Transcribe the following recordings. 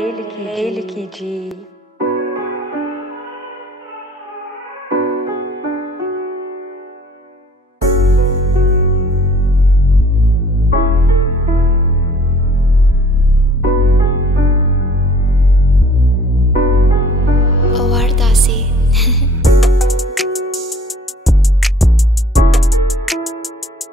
Ele que, ele que de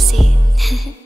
see.